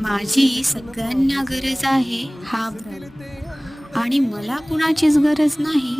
माझी सगळ्यांना गरज आहे हा भ्रम आणि मला कुणाचीच गरज नाही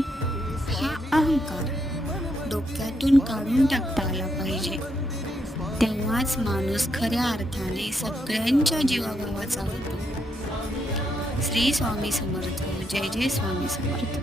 हा अहंकार डोक्यातून काढून टाकता आला पाहिजे. तेव्हाच माणूस खऱ्या अर्थाने सगळ्यांच्या जीवाभावाचा होतो. श्री स्वामी समर्थ. जय जय स्वामी समर्थ.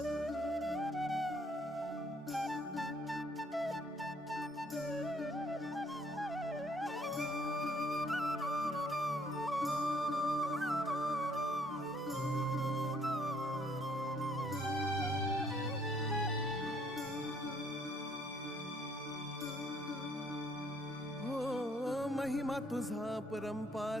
महिमा तुझा परंपार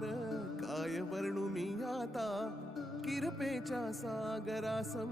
काय वर्णू मी आता? किरपेच्या सागरासम